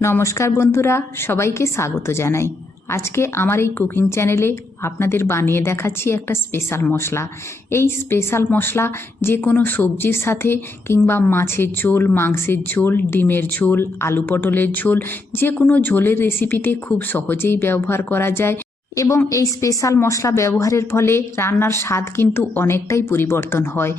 নমস্কার বন্ধুরা, সবাইকে স্বাগত জানাই। আজকে আমার এই কুকিং চ্যানেলে আপনাদের বানিয়ে দেখাচ্ছি একটা স্পেশাল মশলা। এই স্পেশাল মশলা যে কোনো সবজির সাথে কিংবা মাছের ঝোল, মাংসের ঝোল, ডিমের ঝোল, আলু পটলের ঝোল, যে কোনো ঝোলের রেসিপিতে খুব সহজেই ব্যবহার করা যায় এবং এই স্পেশাল মশলা ব্যবহারের ফলে রান্নার স্বাদ কিন্তু অনেকটাই পরিবর্তন হয়।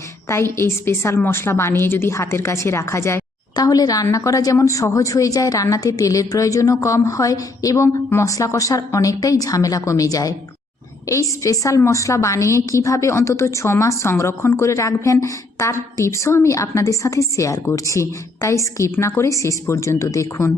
তাই এই স্পেশাল মশলা বানিয়ে যদি হাতের কাছে রাখা যায় তাহলে রান্না করা যেমন সহজ হয়ে যায়, রান্নাতে তেলের প্রয়োজনও কম হয় এবং মশলা কষার অনেকটাই ঝামেলা কমে যায়। এই স্পেশাল মশলা বানিয়ে কীভাবে অন্তত ছ মাস সংরক্ষণ করে রাখবেন, তার টিপসও আমি আপনাদের সাথে শেয়ার করছি। তাই স্কিপ না করে শেষ পর্যন্ত দেখুন।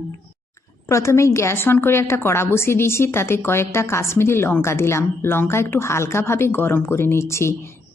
প্রথমেই গ্যাস অন করে একটা কড়া বসিয়ে দিয়েছি, তাতে কয়েকটা কাশ্মীরি লঙ্কা দিলাম। লঙ্কা একটু হালকাভাবে গরম করে নিচ্ছি।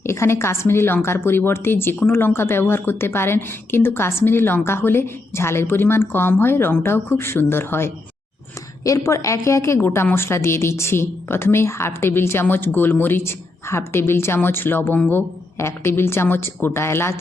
এখানে কাশ্মীরি লঙ্কার পরিবর্তে যে কোনো লঙ্কা ব্যবহার করতে পারেন, কিন্তু কাশ্মীরি লঙ্কা হলে ঝালের পরিমাণ কম হয় রঙটাও খুব সুন্দর হয়। এরপর একে একে গোটা মশলা দিয়ে দিচ্ছি। প্রথমে হাফ টেবিল চামচ গোলমরিচ, হাফ টেবিল চামচ লবঙ্গ, এক টেবিল চামচ গোটা এলাচ,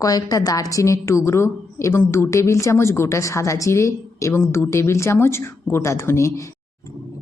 কয়েকটা দারচিনির টুকরো এবং দু টেবিল চামচ গোটা সাদা জিরে এবং দু টেবিল চামচ গোটা ধনে।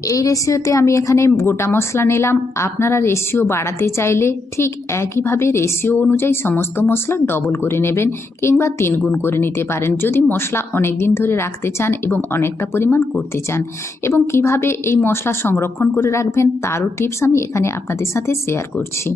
এই রেশিওতে আমি এখানে গোটা মশলা নিলাম। আপনারা রেশিও বাড়াতে চাইলে ঠিক একইভাবে রেশিও অনুযায়ী সমস্ত মশলা ডবল করে নেবেন কিংবা তিন গুণ করে নিতে পারেন। যদি মশলা অনেক দিন ধরে রাখতে চান এবং অনেকটা পরিমাণ করতে চান এবং কীভাবে এই মশলা সংরক্ষণ করে রাখবেন তারও টিপস আমি এখানে আপনাদের সাথে শেয়ার করছি।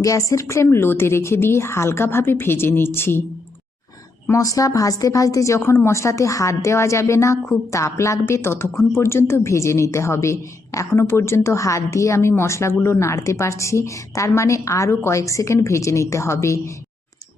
গ্যাসের ফ্লেম লোতে রেখে দিয়ে হালকাভাবে ভেজে নিচ্ছি। মশলা ভাজতে ভাজতে যখন মশলাতে হাত দেওয়া যাবে না, খুব তাপ লাগবে, ততক্ষণ পর্যন্ত ভেজে নিতে হবে। এখনও পর্যন্ত হাত দিয়ে আমি মশলাগুলো নাড়তে পারছি, তার মানে আরও কয়েক সেকেন্ড ভেজে নিতে হবে।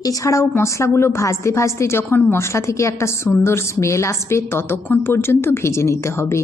এছাড়াও মশলাগুলো ভাজতে ভাজতে যখন মশলা থেকে একটা সুন্দর স্মেল আসবে, ততক্ষণ পর্যন্ত ভেজে নিতে হবে।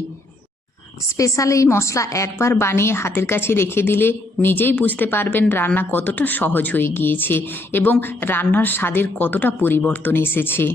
স্পেশাল এই মশলা একবার বানিয়ে হাতের কাছে রেখে দিলে নিজেই বুঝতে পারবেন রান্না কতটা সহজ হয়ে গিয়েছে এবং রান্নার স্বাদের কতটা পরিবর্তন এসেছে।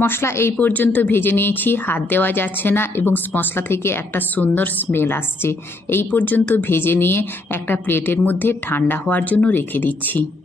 মশলা এই পর্যন্ত ভেজে নিয়েছি, হাত দেওয়া যাচ্ছে না এবং মশলা থেকে একটা সুন্দর স্মেল আসছে। এই পর্যন্ত ভেজে নিয়ে একটা প্লেটের মধ্যে ঠান্ডা হওয়ার জন্য রেখে দিচ্ছি।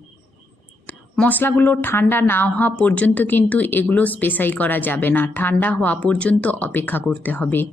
মশলাগুলো ঠান্ডা না হওয়া পর্যন্ত কিন্তু এগুলো স্পেসাই করা যাবে না। ঠান্ডা হওয়া পর্যন্ত অপেক্ষা করতে হবে।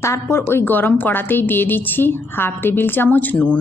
তারপর ওই গরম কড়াতেই দিয়ে দিচ্ছি হাফ টেবিল চামচ নুন।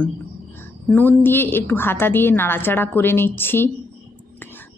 নুন দিয়ে একটু হাতা দিয়ে নাড়াচাড়া করে নিচ্ছি।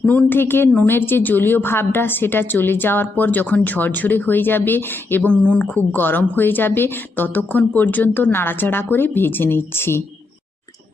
নুন থেকে নুনের যে জলীয় ভাবটা, সেটা চলে যাওয়ার পর যখন ঝরঝরে হয়ে যাবে এবং নুন খুব গরম হয়ে যাবে, ততক্ষণ পর্যন্ত নাড়াচাড়া করে ভেজে নিচ্ছি।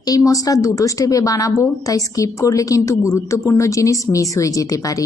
এই মশলা দুটো স্টেপে বানাবো, তাই স্কিপ করলে কিন্তু গুরুত্বপূর্ণ জিনিস মিস হয়ে যেতে পারে।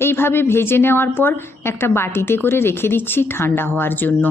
এইভাবে ভেজে নেওয়ার পর একটা বাটিতে করে রেখে দিচ্ছি ঠান্ডা হওয়ার জন্য।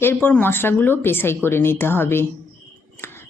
এরপর মশলাগুলো পেশাই করে নিতে হবে।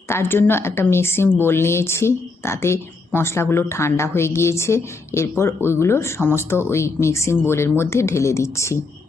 তার জন্য একটা মিক্সিং বোল নিয়েছি, তাতে মশলাগুলো ঠান্ডা হয়ে গিয়েছে। এরপর ওইগুলো সমস্ত ওই মিক্সিং বোলের মধ্যে ঢেলে দিচ্ছি।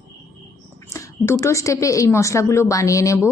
দুটো স্টেপে এই মশলাগুলো বানিয়ে নেব।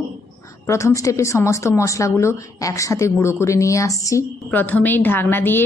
প্রথম স্টেপে সমস্ত মশলাগুলো একসাথে গুঁড়ো করে নিয়ে আসছি। প্রথমেই ঢাকনা দিয়ে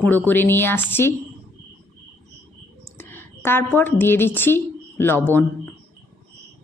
গুঁড়ো করে নিয়ে আসছি। তারপর দিয়ে দিচ্ছি লবণ।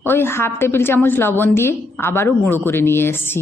ওই হাফ টেবিল চামচ লবণ দিয়ে আবারও গুঁড়ো করে নিয়ে এসছি।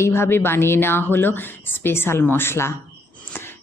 এইভাবে বানিয়ে নেওয়া হলো স্পেশাল মশলা।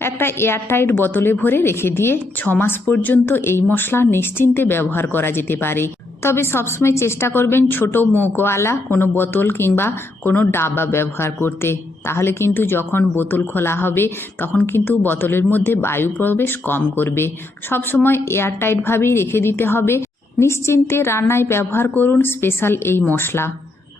একটা এয়ারটাইট বোতলে ভরে রেখে দিয়ে ছ মাস পর্যন্ত এই মশলা নিশ্চিন্তে ব্যবহার করা যেতে পারে। তবে সবসময় চেষ্টা করবেন ছোট মুখওয়ালা কোনো বোতল কিংবা কোনো ডাবা ব্যবহার করতে। তাহলে কিন্তু যখন বোতল খোলা হবে, তখন কিন্তু বোতলের মধ্যে বায়ু প্রবেশ কম করবে। সবসময় এয়ারটাইটভাবেই রেখে দিতে হবে। নিশ্চিন্তে রান্নায় ব্যবহার করুন স্পেশাল এই মশলা।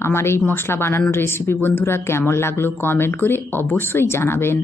আমার এই মশলা বানানোর রেসিপি বন্ধুরা কেমন লাগল কমেন্ট করে অবশ্যই জানাবেন।